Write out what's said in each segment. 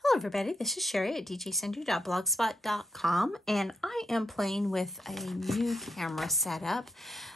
Hello everybody, this is Cheri at djssundries.blogspot.com and I am playing with a new camera setup,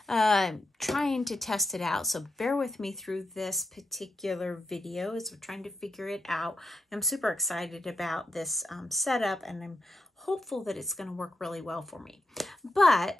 uh, trying to test it out, so bear with me through this particular video as we're trying to figure it out. I'm super excited about this um, setup and I'm hopeful that it's going to work really well for me. But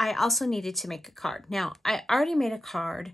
I also needed to make a card. Now, I already made a card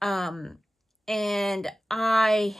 um, and I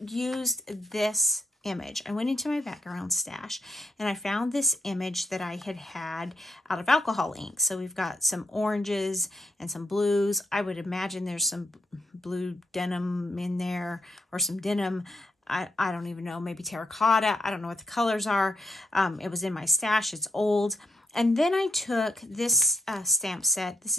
used this image. I went into my background stash and I found this image that I had had out of alcohol ink. So we've got some oranges and some blues. I would imagine there's some blue denim in there or some denim. I, I don't even know, maybe terracotta. I don't know what the colors are. Um, it was in my stash. It's old. And then I took this uh, stamp set. This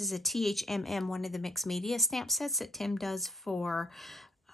is a THMM, one of the mixed media stamp sets that Tim does for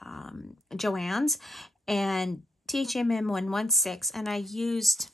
um, Joann's and THMM 116 and I used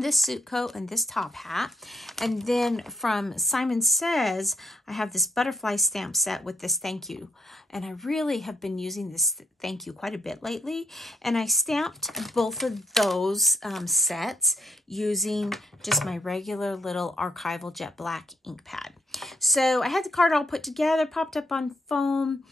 this suit coat and this top hat. And then from Simon Says, I have this butterfly stamp set with this thank you. And I really have been using this thank you quite a bit lately. And I stamped both of those um, sets using just my regular little archival jet black ink pad. So I had the card all put together, popped up on foam,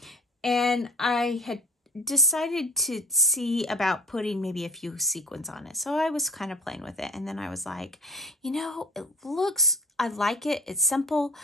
and I had decided to see about putting maybe a few sequins on it. So I was kind of playing with it. And then I was like, you know, it looks, I like it. It's simple,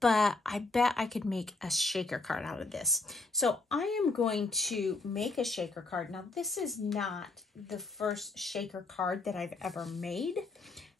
but I bet I could make a shaker card out of this. So I am going to make a shaker card. Now, this is not the first shaker card that I've ever made.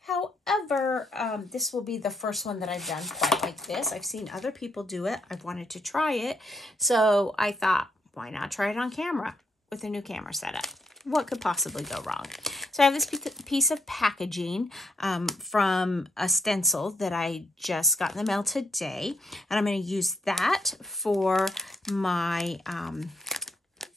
However, um, this will be the first one that I've done quite like this. I've seen other people do it. I've wanted to try it. So I thought, why not try it on camera with a new camera setup? What could possibly go wrong? So I have this piece of packaging um, from a stencil that I just got in the mail today. And I'm going to use that for my, um,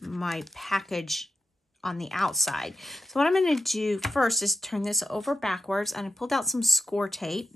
my package on the outside. So what I'm going to do first is turn this over backwards and I pulled out some score tape.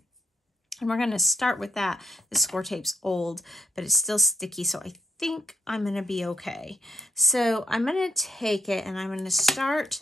And we're going to start with that. The score tape's old, but it's still sticky, so I think I'm going to be okay. So I'm going to take it and I'm going to start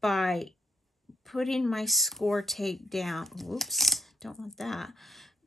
by putting my score tape down. Whoops, don't want that.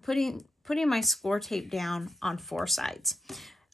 Putting, putting my score tape down on four sides.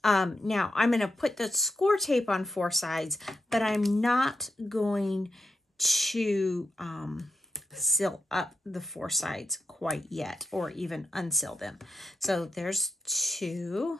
Um, now, I'm going to put the score tape on four sides, but I'm not going to um, seal up the four sides quite yet, or even unseal them. So there's two.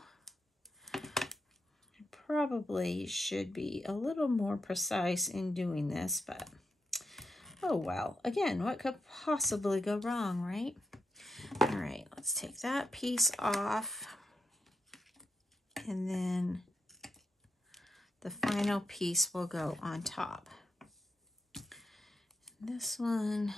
Probably should be a little more precise in doing this, but oh well. Again, what could possibly go wrong, right? All right, let's take that piece off and then the final piece will go on top. This one,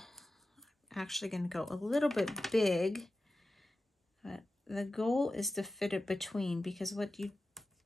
I'm actually going to go a little bit big, but the goal is to fit it between because what you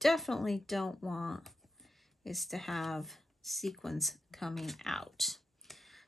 definitely don't want is to have sequins coming out.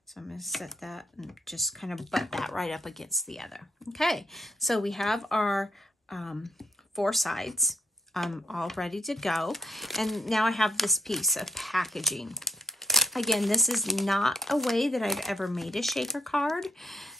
So I'm going to set that and just kind of butt that right up against the other. Okay, so we have our um, four sides um, all ready to go. And now I have this piece of packaging. Again, this is not a way that I've ever made a shaker card,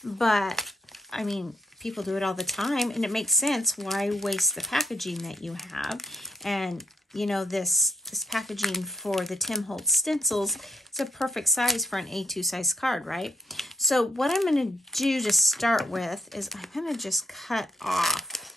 but I mean, people do it all the time and it makes sense. Why waste the packaging that you have? And you know, this, this packaging for the Tim Holtz stencils, it's a perfect size for an A2 size card, right? So what I'm going to do to start with is I'm going to just cut off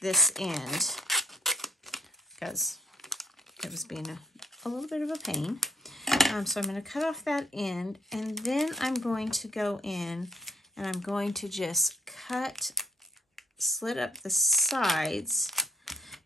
this end because it was being a, a little bit of a pain. Um, so I'm going to cut off that end and then I'm going to go in and I'm going to just cut, slit up the sides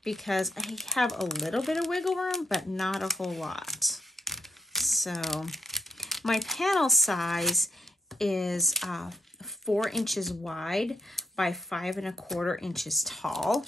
because I have a little bit of wiggle room, but not a whole lot. So my panel size is uh, four inches wide by five and a quarter inches tall.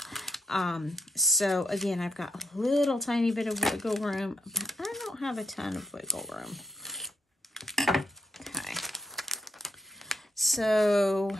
Um, so again, I've got a little tiny bit of wiggle room, but I don't have a ton of wiggle room. Okay. So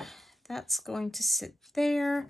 that's going to sit there.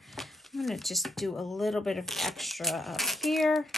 I'm going to just do a little bit of extra up here.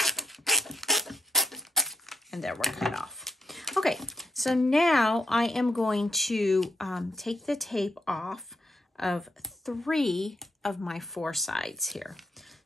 And there we're cut off. Okay, So now I am going to um, take the tape off of three of my four sides here.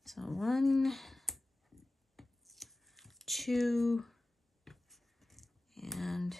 So one, two, and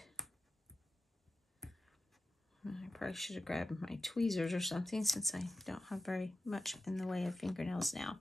probably should have grabbed my tweezers or something since I don't have very much in the way of fingernails now.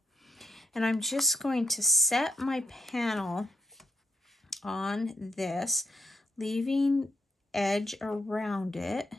And I'm just going to set my panel on this, leaving edge around it.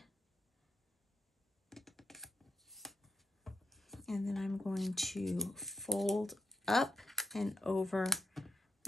And then I'm going to fold up and over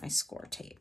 my score tape.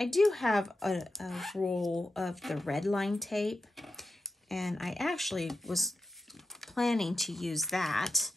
I do have a, a roll of the red line tape and I actually was planning to use that,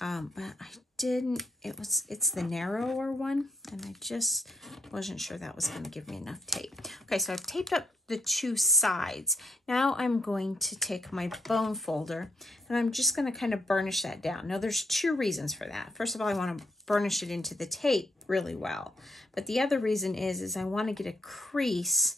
um, but I didn't, it was, it's the narrower one, and I just wasn't sure that was going to give me enough tape. Okay, so I've taped up the two sides. Now I'm going to take my bone folder, and I'm just going to kind of burnish that down. Now there's two reasons for that. First of all, I want to burnish it into the tape really well. But the other reason is, is I want to get a crease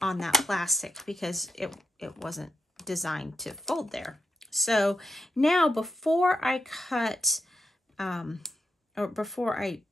on that plastic because it, it wasn't designed to fold there. So now before I cut, um, or before I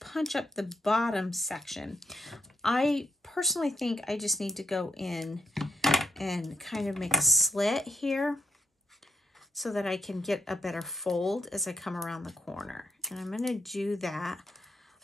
punch up the bottom section, I personally think I just need to go in and kind of make a slit here so that I can get a better fold as I come around the corner. And I'm going to do that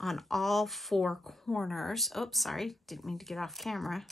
on all four corners. Oops, sorry, didn't mean to get off camera.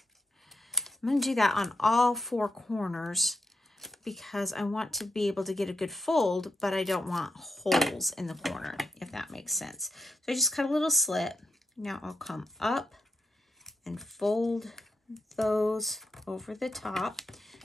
I'm going to do that on all four corners because I want to be able to get a good fold, but I don't want holes in the corner, if that makes sense. So I just cut a little slit. Now I'll come up and fold those over the top.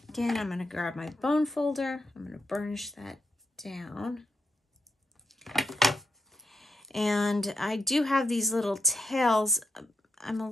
Again, I'm going to grab my bone folder. I'm going to burnish that down. And I do have these little tails I'm a,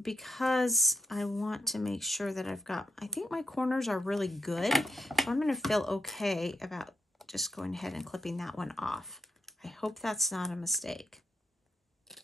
because I want to make sure that I've got, I think my corners are really good. So I'm going to feel okay about just going ahead and clipping that one off. I hope that's not a mistake.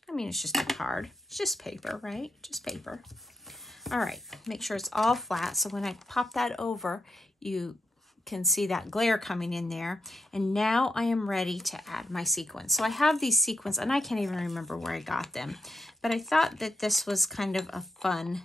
I mean, it's just a card. It's just paper, right? Just paper. All right, make sure it's all flat. So when I pop that over, you can see that glare coming in there. And now I am ready to add my sequins. So I have these sequins, and I can't even remember where I got them. But I thought that this was kind of a fun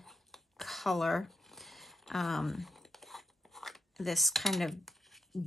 color. Um, this kind of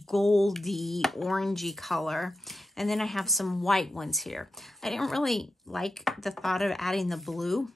goldy, orangey color. And then I have some white ones here. I didn't really like the thought of adding the blue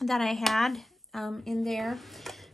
that I had um, in there.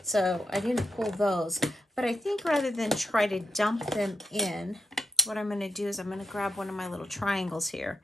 So I didn't pull those. But I think rather than try to dump them in, what I'm going to do is I'm going to grab one of my little triangles here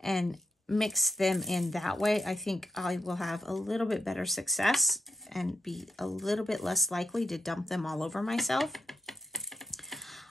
and mix them in that way, I think I will have a little bit better success and be a little bit less likely to dump them all over myself.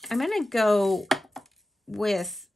I'm going to go with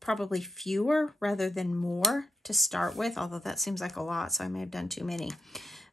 probably fewer rather than more to start with, although that seems like a lot, so I may have done too many.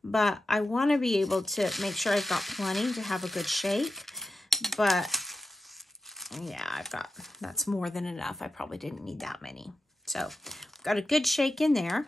But I want to be able to make sure I've got plenty to have a good shake. But yeah, I've got, that's more than enough. I probably didn't need that many. So got a good shake in there.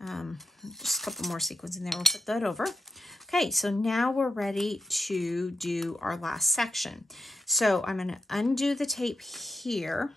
Um, just a couple more sequins in there. We'll put that over. Okay, so now we're ready to do our last section. So I'm going to undo the tape here.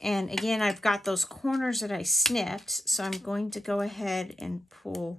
And again, I've got those corners that I snipped. So I'm going to go ahead and pull,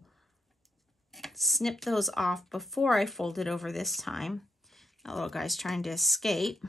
snip those off before I fold it over this time. That little guy's trying to escape.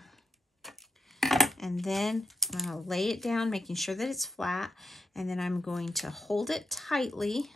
And then I'm going to lay it down, making sure that it's flat. And then I'm going to hold it tightly.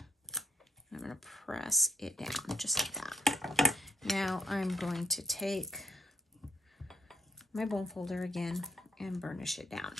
I'm going to press it down just like that. Now I'm going to take my bone folder again and burnish it down.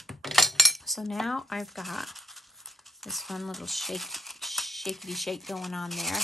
So now I've got this fun little shake, shakety shake going on there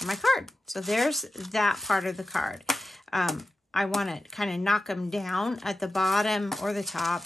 on my card. So there's that part of the card. Um, I want to kind of knock them down at the bottom or the top.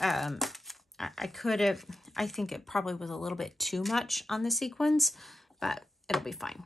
Um, I, I could have, I think it probably was a little bit too much on the sequins, but it'll be fine.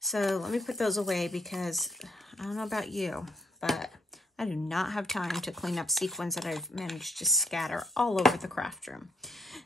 So let me put those away because I don't know about you, but I do not have time to clean up sequins that I've managed to scatter all over the craft room.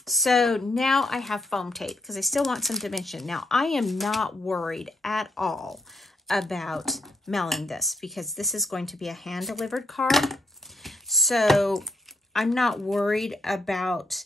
So now I have foam tape because I still want some dimension. Now I am not worried at all about mailing this because this is going to be a hand delivered card. So I'm not worried about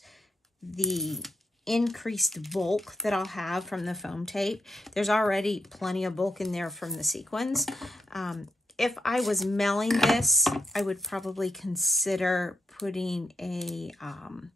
the increased bulk that I'll have from the foam tape. There's already plenty of bulk in there from the sequins. Um, if I was mailing this, I would probably consider putting a um,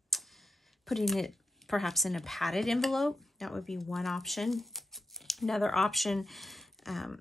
putting it perhaps in a padded envelope. That would be one option. Another option, um,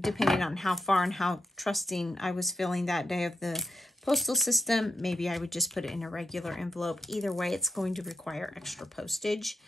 depending on how far and how trusting I was feeling that day of the postal system, maybe I would just put it in a regular envelope. Either way, it's going to require extra postage.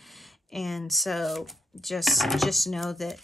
And so just, just know that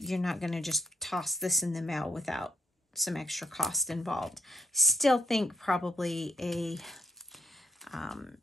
you're not going to just toss this in the mail without some extra cost involved. Still think probably a um,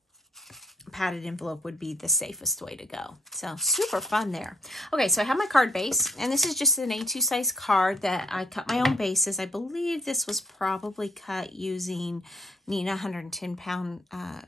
padded envelope would be the safest way to go. So super fun there. Okay, so I have my card base, and this is just an A2 size card that I cut my own bases. I believe this was probably cut using Neenah 110 pound uh,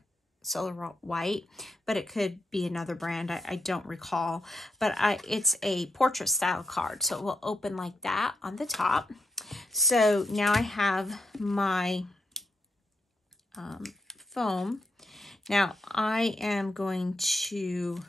Solar White, but it could be another brand. I, I don't recall, but I it's a portrait style card, so it will open like that on the top. So now I have my um, foam. Now I am going to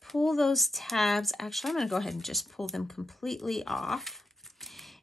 pull those tabs. Actually, I'm going to go ahead and just pull them completely off.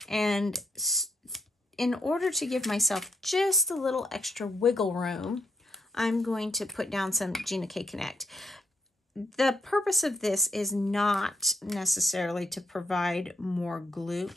And in order to give myself just a little extra wiggle room, I'm going to put down some Gina K Connect. The purpose of this is not necessarily to provide more glue.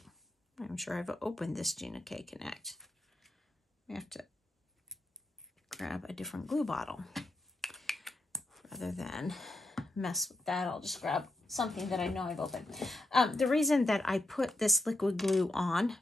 I'm sure I've opened this Gina K Connect. We have to grab a different glue bottle. Rather than mess with that, I'll just grab something that I know I've opened. Um, the reason that I put this liquid glue on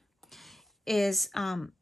is um,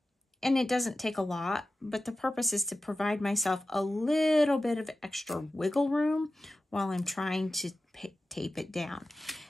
and it doesn't take a lot, but the purpose is to provide myself a little bit of extra wiggle room while I'm trying to tape it down.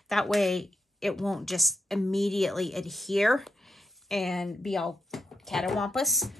That way it won't just immediately adhere and be all catawampus.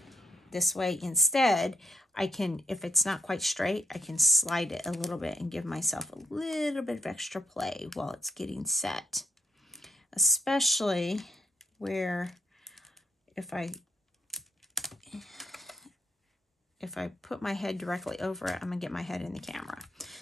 This way instead, I can, if it's not quite straight, I can slide it a little bit and give myself a little bit of extra play while it's getting set. Especially where if I if I put my head directly over it, I'm going to get my head in the camera.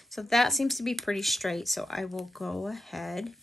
So that seems to be pretty straight. So I will go ahead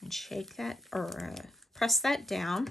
and shake that or uh, press that down.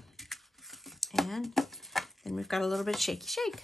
And then we've got a little bit shaky shake.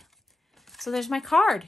So there's my card.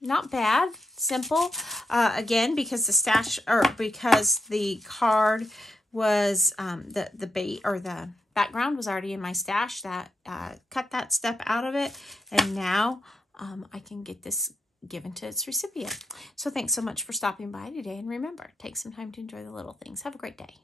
Not bad, simple. Uh, again, because the stash or because the card was um, the the bait or the background was already in my stash. That uh, cut that step out of it, and now um, I can get this given to its recipient. So thanks so much for stopping by today. And remember, take some time to enjoy the little things. Have a great day.